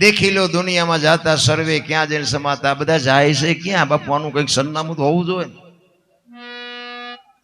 દેખી લો, દુનિયામાં જાતા સર્વે ક્યાં જઈને સમાતા, બધા જાય છે ક્યાં? બાપવાનું કંઈક સરનામું તો હોવું જોઈએ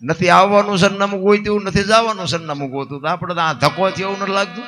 નથી આવવાનું સરનામું ગોઈતું, નથી જવાનું સરનામું ગોતું તો આપણે આ ધક્કો થયો એવું નથી લાગતું.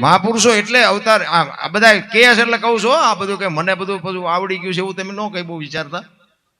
મહાપુરુષો એટલે અવતાર, આ બધા કે છે એટલે કહું છું આ બધું કે મને બધું બધું આવડી ગયું છે એવું તમે ન કઈ બહુ વિચારતા.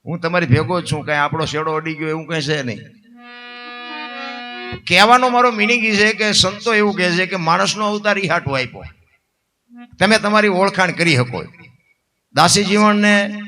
હું તમારી ભેગો જ છું, કઈ આપણો શેડો અડી ગયો એવું કઈ છે નહીં. કહેવાનો મારો મિનિંગ એ છે કે સંતો એવું કહે છે કે માણસનો અવતાર ઈ હાટો આપ્યો. તમે તમારી ઓળખાણ કરી શકો. દાસી જીવનને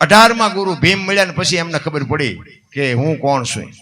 અઢારમાં ગુરુ ભીમ મળ્યા ને પછી એમને ખબર પડી કે હું કોણ છું.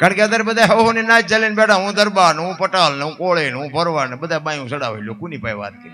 કારણ કે અત્યારે બધા હો ને નાચ ચાલીને બેઠા હું દરબાર હું પટાલ ને, હું કોળે ને, હું ફરવા ને, બધા બાયું ચડાવે લો કોની પાસે વાત કરી.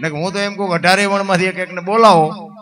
ને હું તો એમ કહું અઢારે વણમાંથી એક એકને બોલાવો.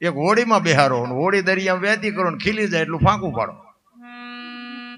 એક હોડીમાં બેહારો ને, હોડી દરિયામાં વહેતી કરો ને ખીલી જાય એટલું ફાંકું પાડો.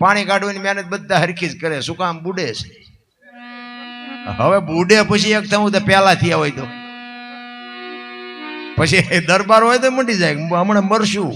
પાણી કાઢવાની મહેનત બધા હરખી જ કરે, શું કામ બુડે છે? હવે બુડે પછી એક થવું તો પહેલા થયા હોય તો. પછી દરબાર હોય તો મટી જાય હમણાં મરશું.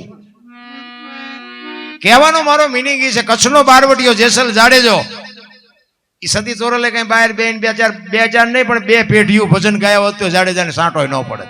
કહેવાનો મારો મિનિંગ છે, કચ્છનો બારવટીઓ જેસલ જાડેજો. એ સતી ચોરલે કઈ બહાર બે બે ચાર બે ચાર નહીં, પણ બે પેઢીયું ભજન ગાયા હોત જાડેજાને સાંટો ન પડે.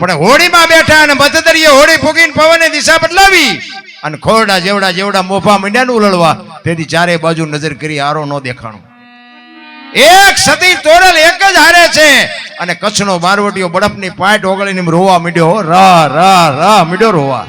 પણ હોળીમાં બેઠા અને મતદરીએ હોળી ફૂગીને પવને દિશા બદલાવી. અને ખોરડા જેવડા જેવડા મોફા મીંડ્યા ઉલળવા, તેથી ચારે બાજુ નજર કરી આરો ન દેખાણો. એક સતી તોરલ એક જ હારે છે. અને કચ્છનો બારવટીઓ બળફની પાટ ઓગળીને રોવા મીડ્યો રા રા રા મીડ્યો રોવા.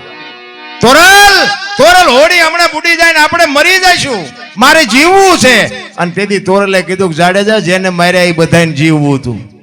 તોરલ તોરલ હોડી હમણાં બુડી જાય ને આપણે મરી જઈશું. મારે જીવવું છે. અને તેથી તોરલે કીધું કે જાડેજા જેને માર્યા એ બધાને જીવવું હતું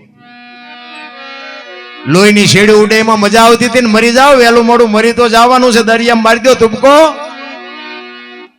લોહીની શેડી ઉડે, એમાં મજા આવતી હતી ને મરી જાવ વહેલું મોડું મરી તો જવાનું છે, દરિયામાં મારી દો તુબકો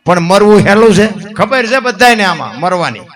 પણ મરવું હેલું છે. ખબર છે બધાને આમાં, મરવાની.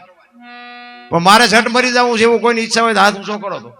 પણ મારે છઠ મરી જવું છે એવું કોઈની ઈચ્છા હોય તો હાથ ઊંચો કરો તો.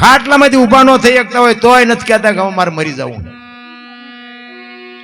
ખાટલામાંથી ઊભા ન થઈ શકતા હોય તોય નથી કહેતા કે મારે મરી જવું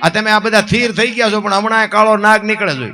આ તમે આ બધા થીર થઈ ગયા છો, પણ હમણાં કાળો નાગ નીકળે જોઈ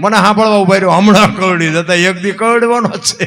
મને સાંભળવા ઊભા રહ્યો, હમણાં કરડી જતા, એક દી કરડવાનો છે.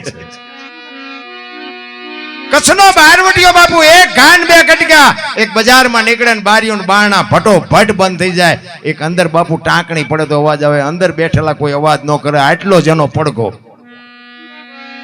કચ્છનો બારવટીયો બાપુ, એક ઘાન બે કટકા, એક બજારમાં નીકળે ને બારીઓ બારણા ભટો ભટ બંધ થઈ જાય. એક અંદર બાપુ ટાંકણી પડે તો અવાજ આવે, અંદર બેઠેલા કોઈ અવાજ ન કરે, આટલો જ એનો પડઘો.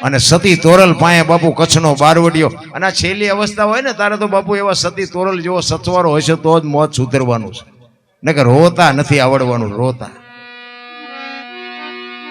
અને સતી તોરલ પાએ બાપુ કચ્છનો બારવટીયો. અને આ છેલ્લી અવસ્થા હોય ને, તારે તો બાપુ એવા સતી તોરલ જેવો સથવારો હશે તો જ મોત સુધરવાનું છે. નકર રોતા નથી આવડવાનું, રોતા.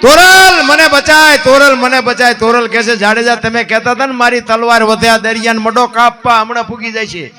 તોરલ, મને બચાય, તોરલ, મને બચાય. તોરલ કે છે, જાડેજા, તમે કહેતા હતા ને, મારી તલવાર વધ્યા દરિયાન મડો કાપવા હમણાં ફૂકી જાય છે.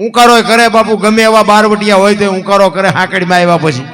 ઉંકારો કરે, બાપુ, ગમે એવા બારવટિયા હોય તો ઉંકારો કરે, હાંકડીમાં આવ્યા પછી.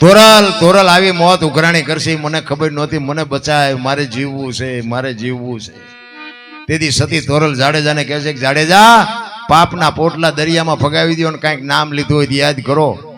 તોરલ તોરલ, આવી મોત ઉઘરાણી કરશે, મને ખબર નહોતી, મને બચાય, મારે જીવવું છે, મારે જીવવું છે. તેથી સતી તોરલ જાડેજાને કહે છે કે, જાડેજા, પાપના પોટલા દરિયામાં ફગાવી દો અને કાંઈક નામ લીધું હોય યાદ કરો.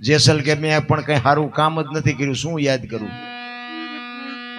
જેસલ કે મેં પણ કઈ સારું કામ જ નથી કર્યું, શું યાદ કરું?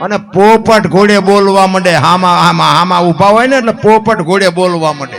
અને પોપટ ઘોડે બોલવા માંડે, હામાં હામાં હામાં ઊભા હોય ને એટલે પોપટ ઘોડે બોલવા માંડે.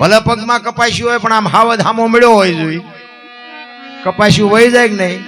ભલે પગમાં કપાસ્યું હોય, પણ આમ હાવજ હામો મળ્યો હોય જોઈ. કપાસ્યું વહી જાય કે નહીં?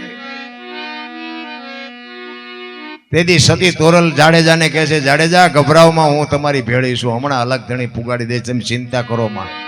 તેથી સતી તોરલ જાડેજાને કહે છે, જાડેજા, ગભરાવમાં હું તમારી ભેળી છું. હમણાં અલગ ધણી પુગાડી દે છે ચિંતા કરો માં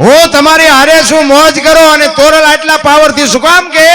હું તમારી હારે છું મોજ કરો અને તોરલ આટલા પાવરથી શું કામ કે?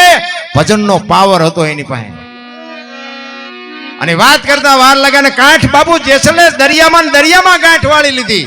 ભજનનો પાવર હતો એની પાસે. અને વાત કરતા વાર લગાને કાંઠ બાબુ જેસલે દરિયામાં દરિયામાં ગાંઠ વાળી લીધી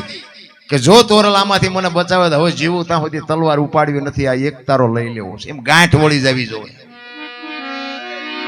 કે જો તોરલ આમાંથી મને બચાવે તો હવે જીવું ત્યાં સુધી તલવાર ઉપાડવી નથી, આ એક તારો લઈ લેવો એમ ગાંઠ વળી જવી જોઈએ.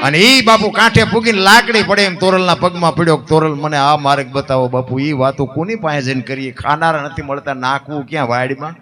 અને એ બાપુ કાંઠે ફૂગીને લાકડી પડે એમ તોરલના પગમાં પડ્યો તોરલ મને આ માર્ગ બતાવો બાપુ એ વાતો કોની પાસે જઈને કરીએ? ખાનારા નથી મળતા, નાખવું ક્યાં વાડીમાં?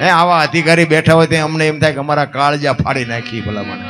હે, આવા અધિકારી બેઠા હોય તે અમને એમ થાય કે અમારા કાળજા ફાડી નાખી ભલા મને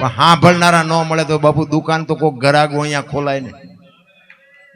પણ સાંભળનારા ન મળે તો બાપુ દુકાન તો કોઈક ગરાગો અહીંયા ખોલાય ને.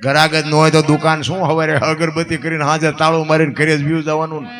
ગરાગ જ ન હોય તો દુકાન શું હવે અગરબત્તી કરીને હાજર તાળું મારીને ઘરે જ વ્યૂ જવાનું ને.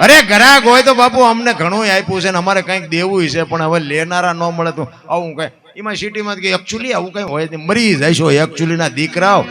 અરે ગ્રાહક હોય તો બાપુ, અમને ઘણું આપ્યું છે ને અમારે કંઈક દેવું છે, પણ હવે લેનારા ન મળે તો આવું કઈ એમાં સિટીમાં કે એકચ્યુઅલી આવું કઈ હોય. મરી જશો એકચ્યુઅલી ના દીકરાઓ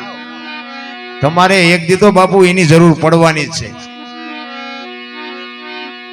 તમારે એક દી તો બાપુ એની જરૂર પડવાની જ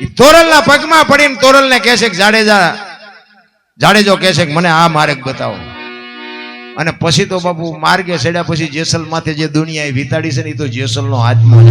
છે તોરલના પગમાં પડીને તોરલને કહે છે કે, જાડેજા, જાડેજો કહે છે કે, મને આ માર્ગ બતાવો અને પછી તો બાપુ માર્ગે ચડ્યા પછી જેસલ માથે જે દુનિયાએ વિતાડી છે ને એ તો જેસલનો હાથમાં.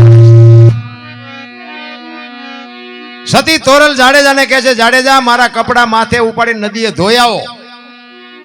સતી તોરલ જાડેજાને કહે છે, જાડેજા, મારા કપડા માથે ઉપાડીને નદીએ ધોઈ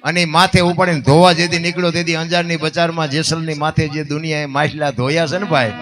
અને માથે ઉપાડીને ધોવા જેથી નીકળ્યો તેથી અંજારની બજારમાં જેસલની માથે જે દુનિયાએ માછલા ધોયા છે ને ભાઈ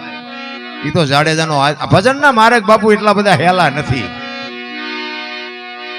એ તો જાડેજાનો ભજનના મારક બાપુ, એટલા બધા હેલા નથી.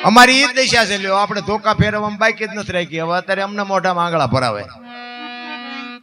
અમારી એ જ દિશા છે, લ્યો, આપણે ધોકા ફેરવવામાં બાકી જ નથી રાખી. હવે અત્યારે અમને મોઢામાં આંગળા ભરાવે.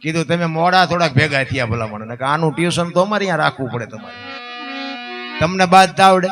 કીધું, તમે મોડા થોડાક ભેગા થયા ભલા મને કે આનું ટ્યુશન તો અમારે અહીંયા રાખવું પડે તમારે. તમને બાદ આવડે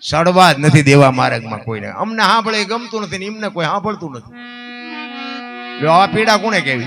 સડવા જ નથી દેવા માર્ગમાં કોઈને. અમને સાંભળે ગમતું નથી એમને કોઈ સાંભળતું નથી. આ પીડા કોને કેવી?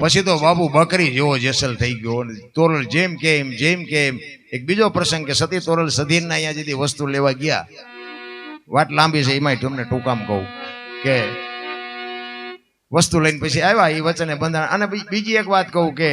પછી તો બાબુ બકરી જેવો જેસલ થઈ ગયો તોરલ જેમ કે એમ, જેમ કે એમ. એક બીજો પ્રસંગ કે સતી તોરલ સધીરના અહીંયા જેથી વસ્તુ લેવા ગયા. વાત લાંબી છે એમાં તમને ટૂંકામ કહું કે વસ્તુ લઈને પછી આવ્યા એ વચને બંધાણ અને બીજી એક વાત કહું કે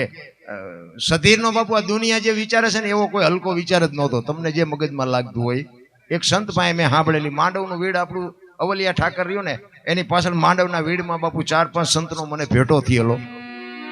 સધીરનો બાપુ આ દુનિયા જે વિચારે છે ને, એવો કોઈ હલકો વિચાર જ નહોતો. તમને જે મગજમાં લાગતું હોય, એક સંત પાસે મેં સાંભળેલી, માંડવનું વીડ આપણું અવલિયા ઠાકર રહ્યું ને, એની પાછળ માંડવના વીડમાં બાપુ ચાર પાંચ સંતનો મને ભેટો થયેલો.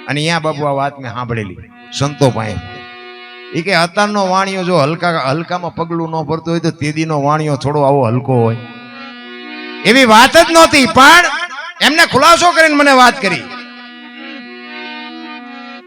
અને અહીંયા બાપુ આ વાત મેં સાંભળેલી, સંતો પાસે. એ કે અત્યારનો વાણિયો જો હલકા, હલકામાં પગલું ન ભરતું હોય તો તેદીનો વાણિયો થોડો આવો હલકો હોય. એવી વાત જ નહોતી, પણ એમને ખુલાસો કરીને મને વાત કરી.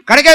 કારણ કે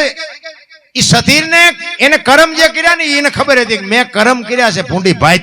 એ સતીરને એને કરમ જે કર્યા ને એને ખબર હતી કે મેં કરમ કર્યા છે ભૂંડી ભાઈ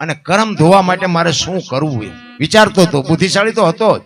અને કરમ ધોવા માટે મારે શું કરવું એ વિચારતો હતો બુદ્ધિશાળી તો હતો જ.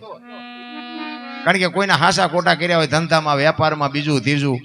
કારણ કે કોઈના હાસા ખોટા કર્યા હોય, ધંધામાં વેપારમાં બીજું, ત્રીજું.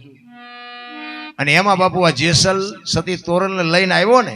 અને એમાં બાપુ આ જેસલ સતી તોરણને લઈને આવ્યો ને,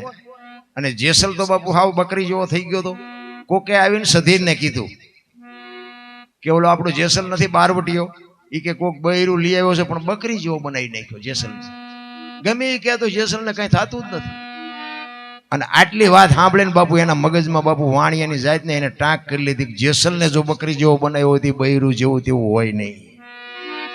અને જેસલ તો બાપુ હાવ બકરી જેવો થઈ ગયો તો. કોકે આવીને સધીરને કીધું કે ઓલો આપણો જેસલ નથી, બારવટીયો. ઈ કે કોક બૈરું લઈ આવ્યો છે, પણ બકરી જેવો બનાવી નાખ્યો જેસલ ગમે એ કહેતો જેસલને કઈ થતું જ નથી. અને આટલી વાત સાંભળીને બાપુ, એના મગજમાં બાપુ વાણિયાની જાતને એને ટાંક કરી લીધી જેસલને જો બકરી જેવો બનાવ્યો હોય તો ઈ બૈરું જેવું તેવું હોય નહીં.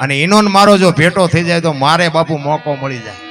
અને એનો મારો જો ભેટો થઈ જાય તો મારે બાપુ મોકો મળી જાય.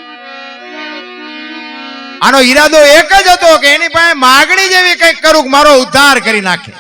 આનો ઈરાદો એક જ હતો કે એની પાસે માગણી જેવી કંઈક કરું મારો ઉદ્ધાર કરી નાખે.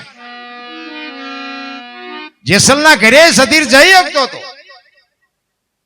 જેસલના ઘરે સતીર જઈ શકતો હતો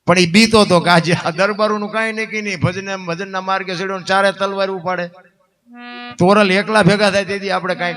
પણ એ બીતો હતો કે આજે આ દરબારોનું કાંઈ નહીં નહીં ભજન ભજનના માર્ગે ચડ્યો ચારે તલવાર ઉપાડે. તોરલ એકલા ભેગા થાય તેથી આપણે કઈ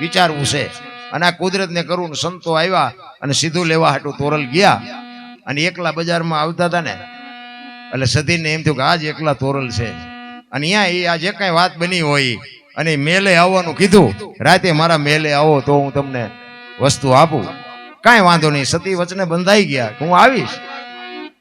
વિચારવું છે. અને આ કુદરતને કરવું સંતો આવ્યા અને સીધું લેવા હાટું તોરલ ગયા. અને એકલા બજારમાં આવતા હતા ને, એટલે સધીરને એમ થયું કે આજ એકલા તોરલ છે. અને અહીંયા એ આ જે કાંઈ વાત બની હોય. અને મેલે આવવાનું કીધું. રાતે મારા મેલે આવો તો હું તમને વસ્તુ આપું. કાંઈ વાંધો નહીં. સતી વચને બંધાઈ ગયા. હું આવીશ.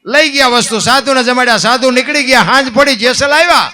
લઈ ગયા વસ્તુ. સાધુને જમાડ્યા. સાધુ નીકળી ગયા. હાંજ પડી. જેસલ આવ્યા.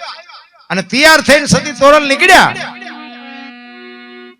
અને તૈયાર થઈને સતી તોરલ નીકળ્યા.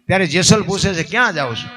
ત્યારે જેસલ પૂછે છે, ક્યાં જાવ છો?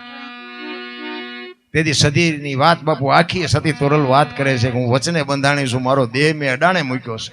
તેથી સતીની વાત બાપુ આખી સતી તોરલ વાત કરે છે કે હું વચને બંધાણી છું. મારો દેહ મેં અડાણે મૂક્યો છે.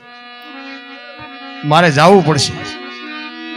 મારે જવું પડશે.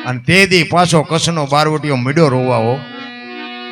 અને તે દી પાછો કચ્છનો બારવટીઓ મીડો રોવાવો.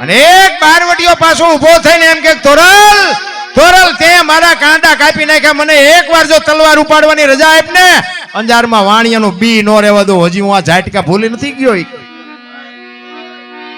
અને એક બારવટીઓ પાછો ઊભો થઈને એમ કે, તોરલ તોરલ, તે મારા કાંટા કાપી નાખ્યા. મને એક વાર જો તલવાર ઉપાડવાની રજા આપ ને, અંજારમાં વાણિયાનું બી નો રહેવા દો. હજી હું આ ઝાટકા ભૂલી નથી ગયો.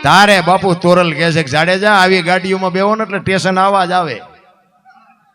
તારે બાપુ તોરલ કહે છે જાડેજા આવી ગાડીઓમાં બેહો ને એટલે સ્ટેશન આવા જ આવે.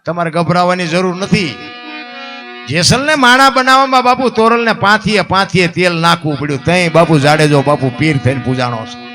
તમારે ગભરાવાની જરૂર નથી. જેસલને માણા બનાવવામાં બાપુ તોરલને પાંથીએ પાંથીએ તેલ નાખવું પડ્યું. તઈ બાપુ જાડેજો બાપુ પીર થઈને પૂજાણો છે.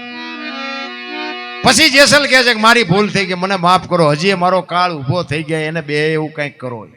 પછી જેસલ કહે છે કે મારી ભૂલ થઈ ગઈ, મને માફ કરો. હજી મારો કાળ ઊભો થઈ ગયા, એને બે એવું કંઈક કરો.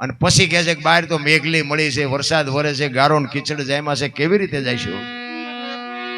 અને પછી કહે છે કે બહાર તો મેઘલી મળી છે, વરસાદ વરે છે, ગારો કીચડ જાયમાં છે. કેવી રીતે જઈશું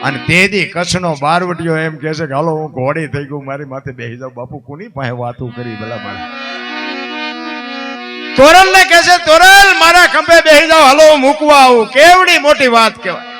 અને તે દી કચ્છનો બારવટીયો એમ કહે છે કે, હાલો, હું ઘોડી થઈ ગયું, મારી માથે બેસી જાઉં બાપુ કોની પાસે વાતું કરી ભલા મારે તોરલ ને કહે છે, તોરલ, મારા ખંભે બેસી જાઓ. હાલો, હું મૂકવા આવું. કેવડી મોટી વાત કહેવાય.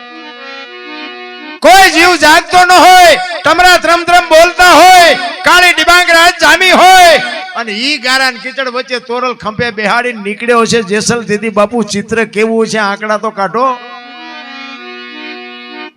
કોઈ જીવ જાગતો ન હોય, તમરા ત્રમ ત્રમ બોલતા હોય, કાળી ડિબાંગ રાત જામી હોય. અને ઈ ગારા કીચડ વચ્ચે તોરલ ખંભે બેહાડી નીકળ્યો છે જેસલ દીદી બાપુ, ચિત્ર કેવું છે? આંકડા તો કાઢો.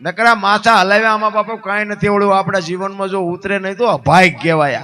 નકરા માથા હલાવ્યા, આમાં બાપુ કાંઈ નથી ઓળ્યું આપણા જીવનમાં જો ઉતરે નહીં તો અભાગ કહેવાય.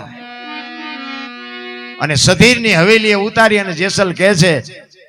અને સધીરની હવેલીએ ઉતારી અને જેસલ કહે છે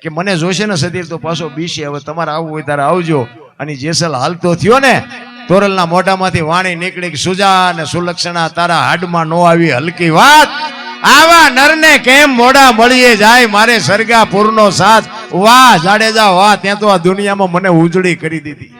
કે, મને જોશે ને સધીર તો પાછો બીશે. હવે તમારે આવવું હોય ત્યારે આવજો. અને જેસલ હાલતો થયો ને તોરલના મોઢામાંથી વાણી નીકળી સુજા અને સુલક્ષણા તારા હાડમાં નો આવી, હલકી વાત. આવા નરને કેમ મોઢા મળીએ જાય? મારે સરગાપુરનો સાથ. વાહ, જાડેજા, વાહ, ત્યાં તો આ દુનિયામાં મને ઉજળી કરી દીધી.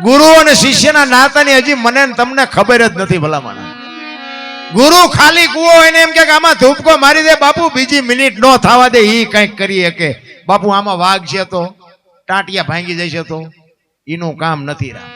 ગુરુ અને શિષ્યના નાતાની હજી મને તમને ખબર જ નથી ભલામણ. ગુરુ ખાલી કુવો ને એમ કે આમાં ધૂપકો મારી દે, બાપુ, બીજી મિનિટ નો થવા દે. એ કંઈક કરી શકે બાપુ, આમાં વાઘ છે તો? ટાંટિયા ભાંગી જશે તો? એનું કામ નથી રામ.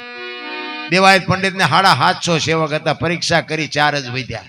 દેવાયત પંડિતને હાડા સાતસો સેવક હતા. પરીક્ષા કરી ચાર જ વધ્યા.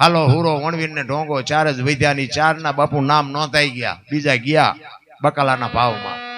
હાલો, હુરો, વણવીર ને ઢોંગો ચાર જ વૈદ્યાની ચાર ના બાપુ નામ નોંધાઈ ગયા. બીજા ગયા બકાલાના ભાવમાં.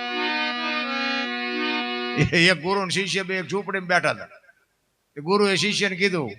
એક ગુરુ શિષ્ય બે એક ઝૂંપડી બેઠા હતા. એ ગુરુએ શિષ્યને કીધું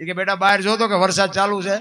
એ કે બેટા બહાર જોતો કે વરસાદ ચાલુ છે?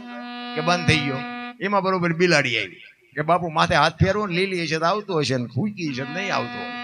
કે બંધ થઈ ગયો? એમાં બરોબર બિલાડી આવી. કે બાપુ માથે હાથ ફેરવો ને લીલી હશે તો આવતો હશે ને ફૂકી હશે નહીં આવતો.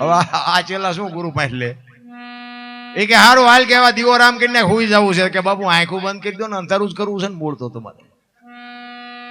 આ ચેલા શું ગુરુ પાસે લે? એ કે હારું, હાલ કેવા દીવો રામ કરીને હુઈ જવું છે. કે બાપુ આંખું બંધ કરી દો ને અંધારું જ કરવું છે ને બોલતો તમારે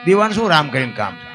દીવાન શું રામ કરીને કામ છે?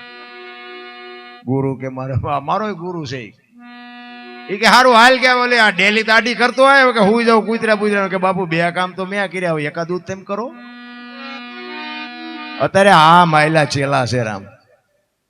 ગુરુ કે મારો મારો ગુરુ છે. એ કે સારું હાલ કે બોલે આ ડેલી દાઢી કરતો હોય કે હું જાઉં કૂતરા પૂતરા કે બાપુ, બે કામ તો મેં કર્યા હોય, એકાદું તેમ કરો. અત્યારે આ માયલા ચેલા છે રામ.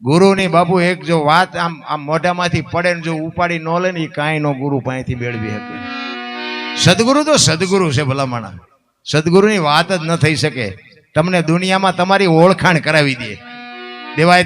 ગુરુની બાપુ એક જો વાત આમ આમ મોઢામાંથી પડે ને જો ઉપાડી ન લે ને, એ કાંઈ નો ગુરુ પાસેથી મેળવી શકે. સદગુરુ તો સદગુરુ છે ભલામણા. સદગુરુની વાત જ ન થઈ શકે. તમને દુનિયામાં તમારી ઓળખાણ કરાવી દે. દેવાય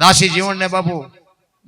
દાસી જીવન ને બાપુ,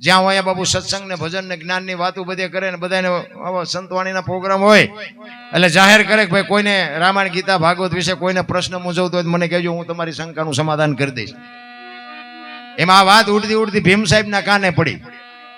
જ્યાં હોય બાપુ સત્સંગ ને ભજન ને જ્ઞાનની વાતો બધે કરે ને બધાને સંતવાણીના પ્રોગ્રામ હોય. એટલે જાહેર કરે કે ભાઈ કોઈને રામાયણ, ગીતા, ભાગવત વિશે કોઈને પ્રશ્ન મૂંઝવતો હોય મને કહેજો, હું તમારી શંકાનું સમાધાન કરી દઈશ. એમાં આ વાત ઉડતી ઉડતી ભીમ સાહેબના કાને પડી.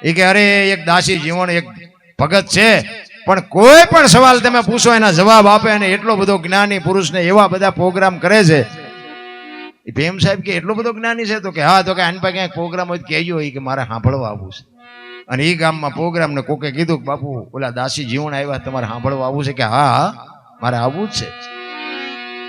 એ કે, અરે, એક દાસી જીવન એક ભગત છે, પણ કોઈ પણ સવાલ તમે પૂછો, એના જવાબ આપે અને એટલો બધો જ્ઞાની પુરુષને એવા બધા પ્રોગ્રામ કરે છે. ભીમ સાહેબ કે, એટલો બધો જ્ઞાની છે? તો કે, હા, તો કે આની પાસે ક્યાંક પ્રોગ્રામ હોય કહેજો એ કે મારે સાંભળવા આવવું છે. અને એ ગામમાં પ્રોગ્રામ ને કોકે કીધું કે, બાપુ, ઓલા દાસી જીવન આવ્યા, તમારે સાંભળવા આવવું છે? કે, હા હા, મારે આવવું જ છે.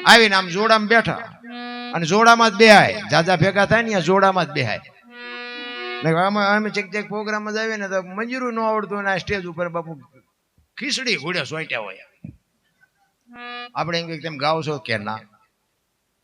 આવીને આમ જોડામાં બેઠા. અને જોડામાં જ બેહાય. જાજા ભેગા થાય ને જોડામાં જ બેહાય. ને આમાં અમે ચેક ચેક પ્રોગ્રામમાં જ આવીએ ને તો મંજૂરું ન આવડતું ને આ સ્ટેજ ઉપર બાપુ ખીચડી ઘોડે સોંટ્યા હોય. આપણે એમ કે તેમ ગાવ છો કે ના?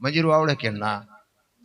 મંજીરું આવડે કે ના?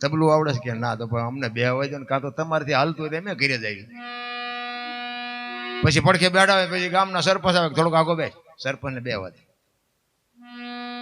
તબલું આવડે કે ના? તો અમને બે હોય તો ને કાં તો તમારાથી હાલતું હોય તો અમે ઘરે જઈએ પછી પડખે બેઠા હોય, પછી ગામના સરપંચ આવે થોડોક આગો સરપંચ સરપંચને બે વાત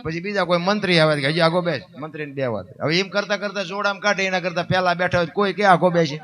પછી બીજા કોઈ મંત્રી આવે કે હજી આગો બેસ. મંત્રી બે વાત હવે એમ કરતા કરતા જોડામ કાઢે, એના કરતા પેલા બેઠા હોય કોઈ કે આગો બેસે?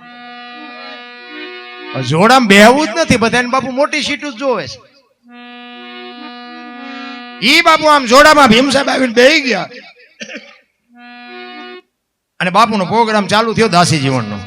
જોડામ બેહવું જ નથી, બધાને બાપુ મોટી સીટું જોવે છે. ઈ બાપુ આમ જોડામાં ભીમ સાહેબ આવીને બેહી ગયા. અને બાપુનો પ્રોગ્રામ ચાલુ થયો દાસી જીવનનો.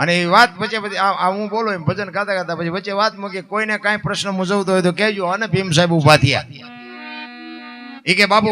અને એ વાત પછી પછી હું બોલો એમ ભજન ગાતા ગાતા પછી વચ્ચે વાત મૂકી, કોઈને કાંઈ પ્રશ્ન મૂજવતો હોય તો કહેજો, અને ભીમ સાહેબ ઊભા થયા. એ કે, બાપુ,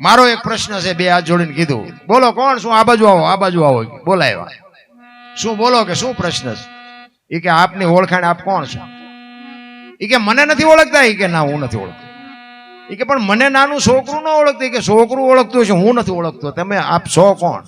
મારો એક પ્રશ્ન છે, બે હાથ જોડીને કીધું. બોલો, કોણ? શું આ બાજુ આવો, આ બાજુ આવો. બોલાવ્યા. શું બોલો કે, શું પ્રશ્ન છે? એ કે, આપની ઓળખાણ આપ કોણ છો? એ કે, મને નથી ઓળખતા. એ કે, ના, હું નથી ઓળખતો. એ કે, પણ મને નાનું છોકરું ન ઓળખતું. એ કે, છોકરું ઓળખતું છે, હું નથી ઓળખતો. તમે, આપ છો કોણ?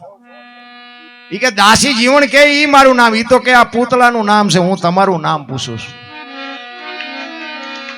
એ કે, દાસી જીવન કે ઈ મારું નામ? એ તો કે, આ પૂતળાનું નામ છે, હું તમારું નામ પૂછું છું.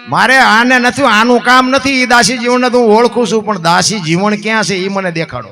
મારે આને નથી, આનું કામ નથી એ દાસી જીવનને તો હું ઓળખું છું, પણ દાસી જીવન ક્યાં છે એ મને દેખાડો.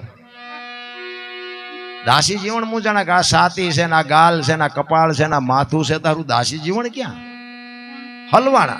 દાસી જીવન હું જાણે કે આ સાતી છે ને ગાલ છે ને કપાળ છે ને માથું છે, તારું દાસી જીવન ક્યાં? હલવાણા.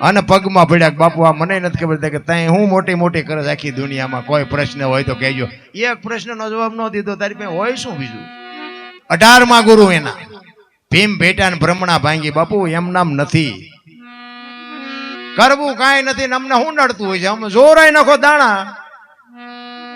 અને પગમાં પડ્યા બાપુ, આ મને નથી ખબર કે તઈ હું મોટી મોટી કરે આખી દુનિયામાં? કોઈ પ્રશ્ન હોય તો કહેજો. એક પ્રશ્નનો જવાબ ન દીધો, તારી પાસે હોય શું બીજું? અઢારમાં ગુરુ એના. ભીમ ભેટા ને ભ્રમણા ભાંગી, બાપુ, એમ નામ નથી. કરવું કાંઈ નથી ને અમને શું નડતું હોય છે? અમે જોરાઈ નાખો દાણા.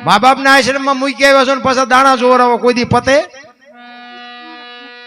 મા બાપના આશ્રમમાં મૂકી આવ્યા છો ને પાછા દાણા જોરાવો કોઈ દી પતે?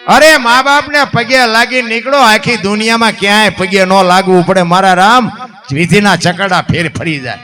અરે મા બાપને પગે લાગી નીકળો, આખી દુનિયામાં ક્યાંય પગે ન લાગવું પડે. મારા રામ, વિધિના ચકડા ફેર ફરી જાય.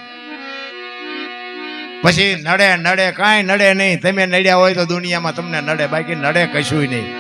પછી નડે નડે, કાંઈ નડે નહીં. તમે નડ્યા હોય તો દુનિયામાં તમને નડે, બાકી નડે કશું નહીં.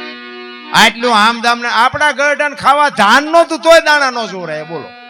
આટલું આમદામ ને આપણા ગરડન ખાવા ધાન નહોતું, તોય દાણા નો જોરાય. બોલો.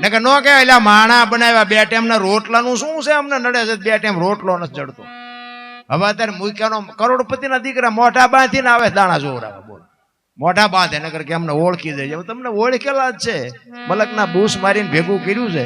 ને કે નો કહેવાય, એટલે માણા બનાવ્યા બે ટાઈમના રોટલાનું શું છે? અમને નડે છે બે ટાઈમ રોટલો નથી ચડતો હવે અત્યારે મૂક્યાનો કરોડપતિના દીકરા મોઢા બાંધીને આવે દાણા જોવરાવે બોલો. મોઢા બાંધે નગર કે અમને ઓળખી હવે તમને ઓળખેલા જ છે. મલકના બૂસ મારીને ભેગું કર્યું છે.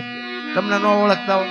તમને ન ઓળખતા હોય.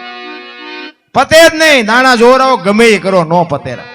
પતે જ નહીં. દાણા જોરાઓ ગમે એ કરો, નો પતેરા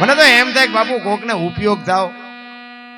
મને તો એમ થાય કે બાપુ, કોકને ઉપયોગ થાવ.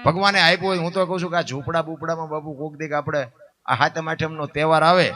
ભગવાને આપ્યો હું તો કહું છું કે આ ઝૂંપડા બુપડામાં બાપુ કોક દીક આપણે આ હાથમ આઠમનો તહેવાર આવે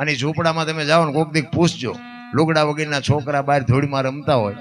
અને ઝૂંપડામાં તમે જાઓ ને કોક દીક પૂછજો. લુગડા વગેરેના છોકરા બહાર ધૂળમાં રમતા હોય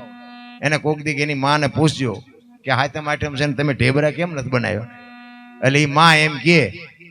એને કોક દીક એની માને પૂછજો કે હાથમ આઠમ છે ને તમે ઢેબરા કેમ નથી બનાવ્યો? એટલે એ માં એમ કહે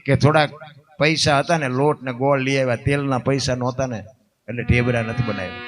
કે થોડાક પૈસા હતા ને લોટ ને ગોળ લઈ આવ્યા તેલના પૈસા નહોતા ને એટલે ઢેબરા નથી બનાવ્યા.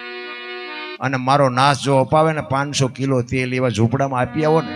અને મારો નાશ જો અપાવે ને પાંચસો કિલો તેલ એવા ઝૂંપડામાં આપી આવો ને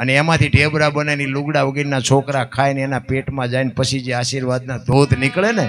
અને એમાંથી ઢેબરા બને લુગડા વગેરેના છોકરા ખાય ને એના પેટમાં જાય પછી જે આશીર્વાદના ધોધ નીકળે ને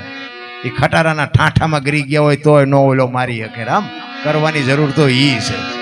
એ ખટારાના ઠાઠામાં ગરી ગયા હોય તોય નો ઓલો મારી શકે. રામ, કરવાની જરૂર તો ઈ છે.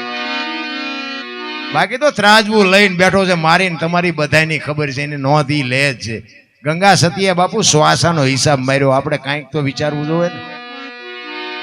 બાકી તો ત્રાજવું લઈને બેઠો છે મારીને તમારી બધાની ખબર છે, એની નોંધ ઈ લે જ છે. ગંગા સતીએ બાપુ શ્વાસાનો હિસાબ માર્યો. આપણે કાંઈક તો વિચારવું જોઈએ ને.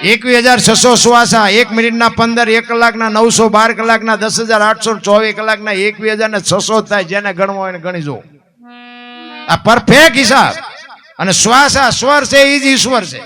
એકવીસ હજાર છસો સુવાસા, એક મિનિટના પંદર, એક કલાકના નવસો બાર કલાકના દસ હજાર આઠસો ચોવીસ કલાકના એકવીસ હજાર ને છસો થાય, જેને ગણવો એને ગણી જો આ પરફેક્ટ હિસાબ. અને શ્વાસા સ્વર છે એ જ ઈશ્વર છે.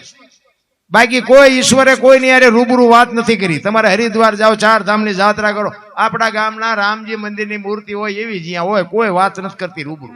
બાકી કોઈ ઈશ્વરે કોઈની યારે રૂબરૂ વાત નથી કરી. તમારે હરિદ્વાર જાઓ, ચાર ધામની જાત્રા કરો. આપણા ગામના રામજી મંદિરની મૂર્તિ હોય એવી જ્યાં હોય, કોઈ વાત નથી કરતી રૂબરૂ.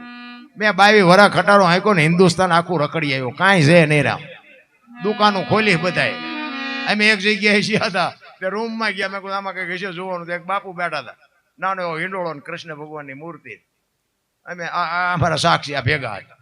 મેં બાવી વરા ખટારો હાંકો ને, હિન્દુસ્તાન આખું રખડી આવ્યો. કાંઈ છે નહીં રામ. દુકાનો ખોલી બધાએ અમે એક જગ્યાએ છીએ હતા રૂમમાં ગયા. મેં આમાં કઈ હશે જોવાનું? એક બાપુ બેઠા હતા. નાનો એવો હિંડોળો ને કૃષ્ણ ભગવાનની મૂર્તિ. અમે આ અમારા સાક્ષી આ ભેગા હતા.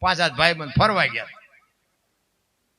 પાંચ આઠ ભાઈ બંધ ફરવા ગયા.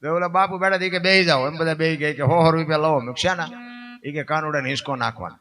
તો ઓલા બાપુ બેઠા કે બેહી જાઓ. એમ બધા બે ગયા કે, હો રૂપિયા લો મેં શાના? એ કે, કાનુડાને હિસકો નાખવાના.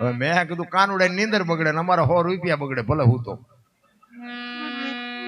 હવે મેં કીધું કાનુડા નીંદર બગડે ને અમારા હો રૂપિયા બગડે ભલે હું તો.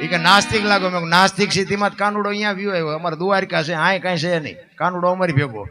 એ કે નાસ્તિક લાગો. મેં નાસ્તિક સ્થિતિમાં કાનુડો અહીંયા વ્યુ આવ્યો. અમારે દ્વારકા છે, આય કાંઈ છે નહીં. કાનુડો અમારી ભેગો.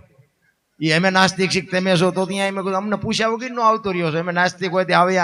એ અમે નાસ્તિક શીખ તમે છો. તો ત્યાં મેં કીધું, અમને પૂછ્યા વગર નો આવતો રહ્યો છે. અમે નાસ્તિક હોય ત્યાં આવી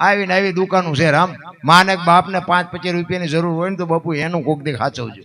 આવીને આવી દુકાનું છે, રામ. માને બાપને પાંચ પચીસ રૂપિયાની જરૂર હોય ને તો બાપુ એનું કોક દેખ સાચવજો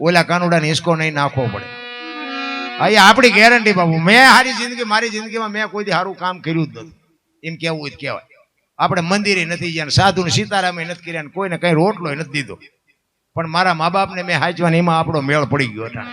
ઓલા કાનુડાને હિસકો નહીં નાખવો પડે. હા એ આપણી ગેરંટી બાપુ. મેં સારી જિંદગી, મારી જિંદગીમાં મેં કોઈ સારું કામ કર્યું જ નથી. એમ કેવું જ કહેવાય. આપણે મંદિરે નથી ગયા સાધુ સીતારામે નથી કર્યા કોઈને કઈ રોટલો નથી દીધો. પણ મારા મા બાપને મેં હાચવાની એમાં આપણો મેળ પડી ગયો હતા.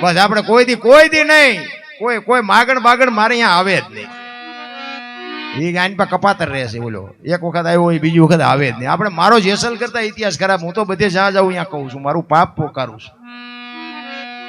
બસ આપણે કોઈ દી કોઈ દી નહીં. કોઈ કોઈ માગણ બાગણ મારે અહીંયા આવે જ નહીં. એ આની પર કપાતર રહેશે બોલો. એક વખત આવ્યો એ બીજી વખત આવે જ નહીં. આપણે મારો જેસલ કરતા ઇતિહાસ ખરાબ. હું તો બધે જ્યાં જાઉં ત્યાં કહું છું. મારું પાપ પોકારું છું.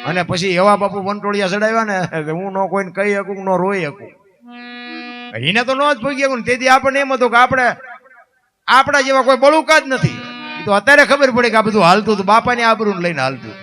અને પછી એવા બાપુ વંટોળિયા ચડાવ્યા ને, હું નો કોઈને કહી શકું, ન રોઈ શકું. એને તો ન જ ભોગી ગયું તેથી આપણને એમ હતું કે આપણે, આપણા જેવા કોઈ બળુકા જ નથી. એ તો અત્યારે ખબર પડે કે આ બધું હાલતું હતું. બાપાની આબરૂને લઈને હાલતું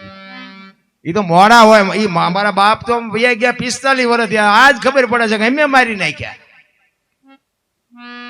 એ તો મોડા હોય એ મારા બાપ તો વયા ગયા પિસ્તાલીસ વર્ષ થયા. આજ ખબર પડે છે કે એમને મારી નાખ્યા.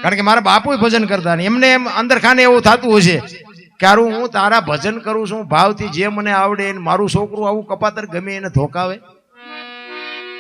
કારણ કે મારા બાપુ ભજન કરતા એમને એમ અંદર ખાને એવું થતું હશે ક્યારું હું તારા ભજન કરું છું. ભાવથી જે મને આવડે મારું છોકરું આવું કપાતર ગમે એને ધોકાવે.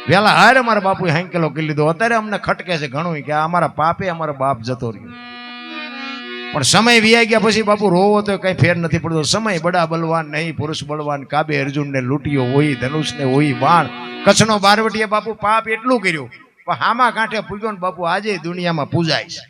વેલા હારે મારા બાપુએ હાંકેલો કરી લીધો. અત્યારે અમને ખટકે છે ઘણું કે અમારા પાપે અમારો બાપ જતો રહ્યો. પણ સમય વ્યાઈ ગયા પછી બાપુ રોવો તો કઈ ફેર નથી પડતો. સમય બડા બલવાન, નહીં પુરુષ બળવાન, કાબે અર્જુન ને લૂંટ્યો હોય ધનુષ ને હોય બાણ કચ્છનો બારવટીએ બાપુ પાપ એટલું કર્યું. પણ હામા કાંઠે પૂગ્યો ને બાપુ આજે દુનિયામાં પૂજાય છે.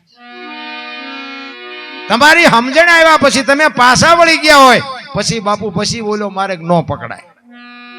તમારી સમજણ આવ્યા પછી તમે પાછા વળી ગયા હોય. પછી બાપુ પછી બોલો મારે ન પકડાય.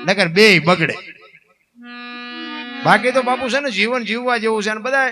નગર બે બગડે. બાકી તો બાપુ છે ને જીવન જીવવા જેવું છે ને બધા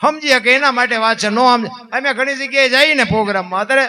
સમજીએ કે એના માટે વાત છે નો સમજ અમે ઘણી જગ્યાએ જઈએ ને પ્રોગ્રામમાં અત્યારે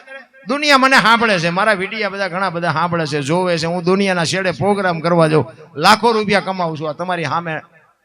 દુનિયા મને સાંભળે છે મારા વિડીયા બધા ઘણા બધા સાંભળે છે જોવે છે હું દુનિયાના છેડે પ્રોગ્રામ કરવા જાઉં લાખો રૂપિયા કમાવું છું આ તમારી સામે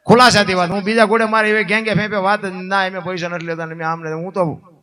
ખુલાસાથી વાત હું બીજા ગોળે મારી એવી ગેંગે ફેંપે વાત ના એમ પૈસા નથી લેતા મેં આમને હું તો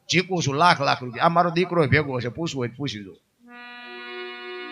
જીકું છું લાખ લાખ રૂપિયા આ મારો દીકરો ભેગો છે પૂછવું પૂછી દો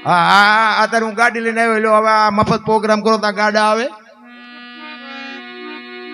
હા હા અત્યારે હું ગાડી લઈને આવ્યો લ્યો હવે આ મફત પ્રોગ્રામ કરો ત્યાં ગાડા આવે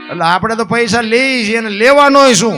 એટલે આપણે તો પૈસા લઈએ છીએ અને લેવાનો શું?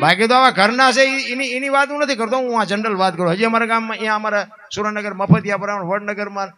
બાકી તો આવા ઘરના છે એની એની વાત હું નથી કરતો, હું આ જનરલ વાત કરું. હજી અમારા ગામમાં, અહીંયા અમારા સુરેન્દ્રનગર, મફતિયા બરાબર વડનગરમાં,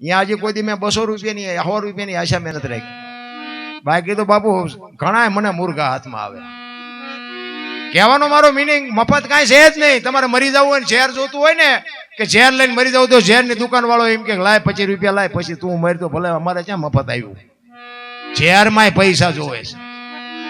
અહીંયા હજી કોઈ મેં બસો રૂપિયાની, સો રૂપિયાની આશા મેં નથી રાખી. બાકી તો બાપુ ઘણા મને મુર્ગા હાથમાં આવે. કહેવાનો મારો મિનિંગ મફત કાંઈ છે જ નહીં. તમારે મરી જવું હોય ને ઝેર જોતું હોય ને, કે ઝેર લઈને મરી જવું તો ઝેરની દુકાનવાળો એમ કે, લાય પચીસ રૂપિયા, લાય પછી તું મરી તો ભલે અમારે ક્યાં મફત આવ્યું. ઝેરમાંય પૈસા જોવે છે.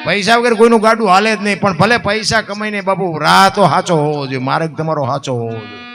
પૈસા વગર કોઈનું ગાડું હાલે જ નહીં, પણ ભલે પૈસા કમાઈને બાપુ, રાહ તો સાચો હોવો જોઈએ, માર્ગ તમારો સાચો હોવો જોઈએ.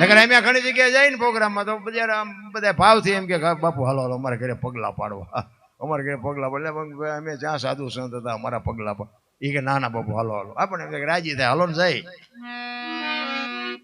નગર એમ ઘણી જગ્યાએ જાય ને પ્રોગ્રામમાં તો બધા આમ બધા ભાવથી એમ કે બાપુ, હાલો હાલો, અમારે ઘરે પગલા પાડવા. અમારે ઘરે પગલા પડે અમે જ્યાં સાધુ સંત હતા, અમારા પગલા પણ એ કે, ના ના, બાપુ, હાલો હાલો. પણ એમ કે રાજી થાય, હાલો ને જાય.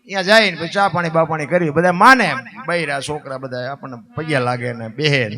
અહીંયા જાય ને પછી ચા પાણી બા પાણી કરી બધા માને બૈરા છોકરા બધા આપણને પગ્યા લાગે ને બેહે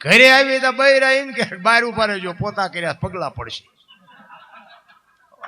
ઘરે આવી તો બૈરા એમ કે બહાર ઊભા રહેજો પોતા કર્યા પગલા પડશે.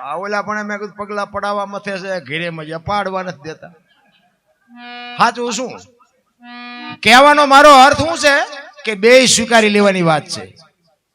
આ ઓલા પણ મેં કીધું પગલા પડાવવા મથે છે ઘરે મજા પાડવા નથી દેતા. સાચું શું? કહેવાનો મારો અર્થ શું છે? કે બે સ્વીકારી લેવાની વાત છે.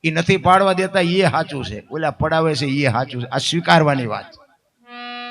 એ નથી પાડવા દેતા એ સાચું છે. ઓલા પડાવે છે એ સાચું છે. આ સ્વીકારવાની વાત છે.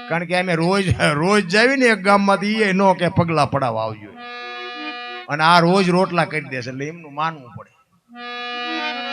કારણ કે અમે રોજ રોજ જાવી ને એક ગામમાંથી એ નો કે પગલા પડાવવા આવજો. અને આ રોજ રોટલા કરી દેશે એટલે એમનું માનવું પડે.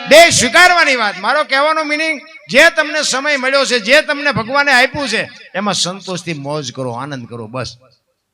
બે, સ્વીકારવાની વાત. મારો કહેવાનો મિનિંગ જે તમને સમય મળ્યો છે, જે તમને ભગવાને આપ્યું છે, એમાં સંતોષથી મોજ કરો, આનંદ કરો, બસ.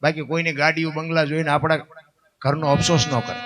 બાકી કોઈની ગાડીઓ, બંગલા જોઈને આપણા ઘરનો અફસોસ ન કરે.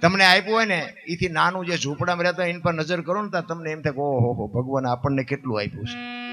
તમને આપ્યું હોય ને એથી નાનું જે ઝૂંપડામાં રહેતા એની પર નજર કરો ને તમને એમ થાય ઓહો, ભગવાને આપણને કેટલું આપ્યું છે.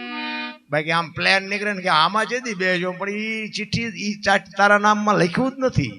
બાકી આમ પ્લેન નીકળે ને કે આમાં જતી બેજો, પણ એ ચિઠ્ઠી એ તારા નામમાં લખ્યું જ નથી.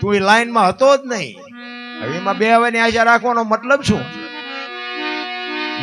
તું એ લાઈનમાં હતો જ નહીં. હવે એમાં બે હવે આશા રાખવાનો મતલબ શું?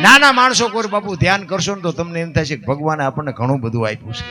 નાના માણસો કોઈ બાપુ, ધ્યાન કરશો ને તો તમને એમ થશે કે ભગવાને આપણને ઘણું બધું આપ્યું છે.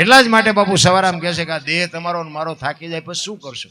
એટલા જ માટે બાપુ સવારામ કહે છે કે આ દેહ તમારો મારો થાકી જાય, પછી શું કરશો?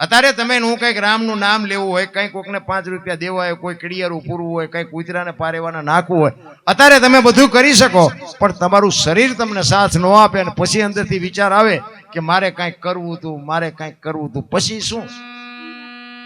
અત્યારે તમે હું કંઈક રામનું નામ લેવું હોય, કંઈક કોકને પાંચ રૂપિયા દેવા હોય, કોઈ કડિયારું પૂરવું હોય, કંઈક કૂતરાને પારેવાના નાખવું હોય, અત્યારે તમે બધું કરી શકો, પણ તમારું શરીર તમને સાથ ન આપે અને પછી અંદરથી વિચાર આવે કે મારે કાંઈક કરવું હતું, મારે કાંઈક કરવું હતું. પછી શું?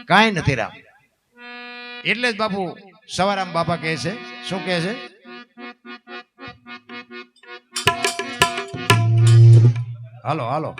કાંઈ નથી રામ. એટલે જ બાપુ સવારામ બાપા કહે છે. શું કહે છે? હાલો હાલો.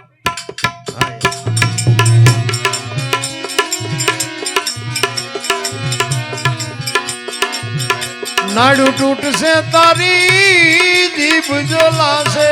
નાડું તૂટશે તારી દીપ જોલાશે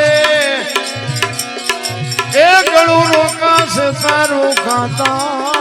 એ ગળું રોકાશે તારું ખાતા.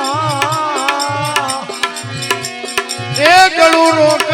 એ ગળું રોકાશે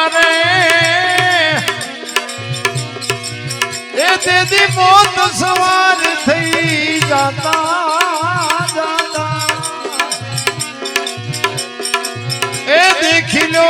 પુકારે એ તેથી મોત સવાર થઈ જાતા જાતા. એ દેખી લો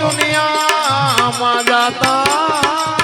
દુનિયામાં જાતા.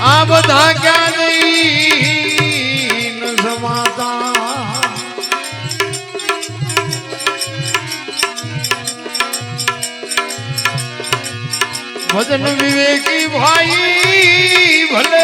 આ બધા ક્યાં જઈ ભજન વિવેકી ભાઈ ભલે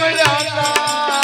મજાતા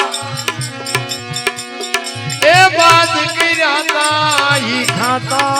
એ બાદ કર્યા ઈ ખાતા.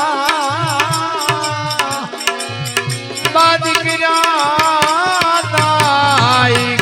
બાદ કર્યા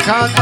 ખાતા.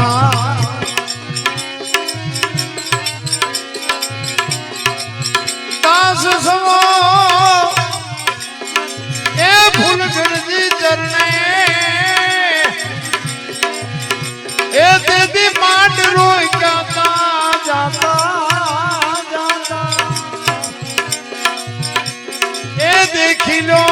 એ દેખી લો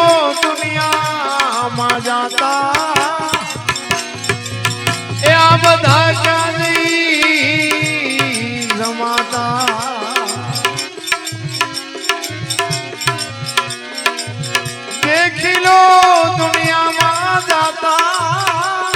દુનિયામાં જાતા. એ આ બધા ક્યાં નહીં જમાતા. દેખી લો દુનિયામાં જાતા.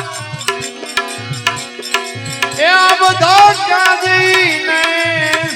એ આ બધા ક્યાં જઈને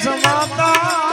સમાતા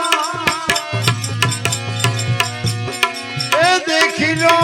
દેખી લો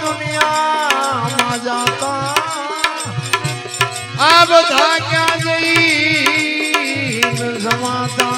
દુનિયામાં જાતા આ બધા ક્યાં જઈને સમાતા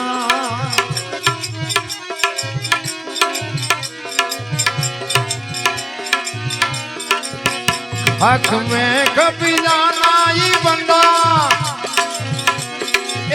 हक में कभी जाना ही बंदा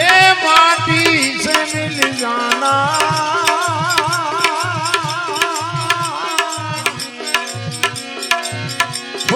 ए माटी से मिल जाना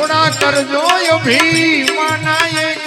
થોડા કરજો અભિમાના એક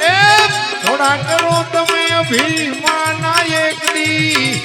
એ થોડા કરો તમે અભિમાના એક દી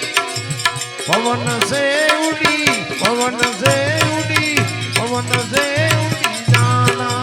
પવન સે ઉડી, પવન સે ઉડી, પવન સે ઉડી જાના.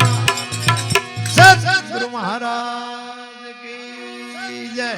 સદગુરુ મહારાજ કી જય.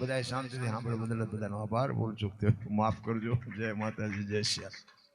બધા શાંતિથી સાંભળે, બદલ બધાનો આભાર. બોલ ચૂકતો માફ કરજો. જય માતાજી, જય શ્રી